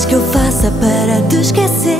mais que eu faça para te esquecer,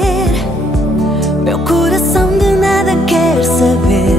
meu coração de nada quer saber.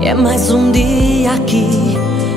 É mais um dia aqui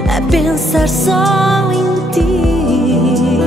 a pensar só em ti.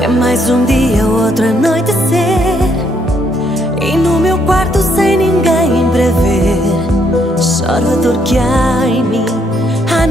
É mais um dia, outro anoitecer. E no meu quarto sem ninguém para ver. Choro a dor que há em mim. A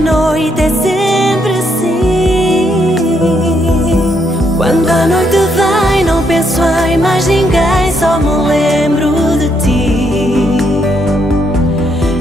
Quando a noite vem, não penso em mais ninguém, só me lembro de ti.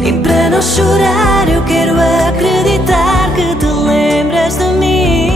E para não chorar, eu quero acreditar que te lembras de mim.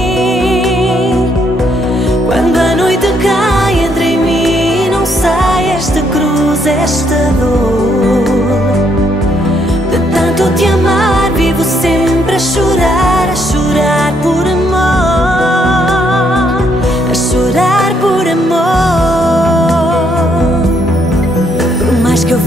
Quando a noite cai entre mim, não sai esta cruz, esta dor.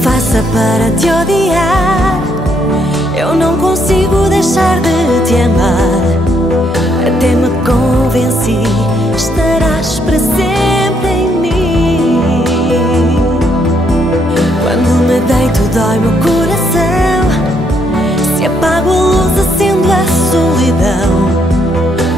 Faça para te odiar, eu não consigo deixar de te amar. Até me convenci, estarás para sempre em mim. Quando me deito, dói meu coração. Se apago a luz, acendo a solidão.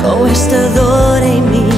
Com esta dor em mim,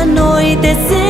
a noite é sempre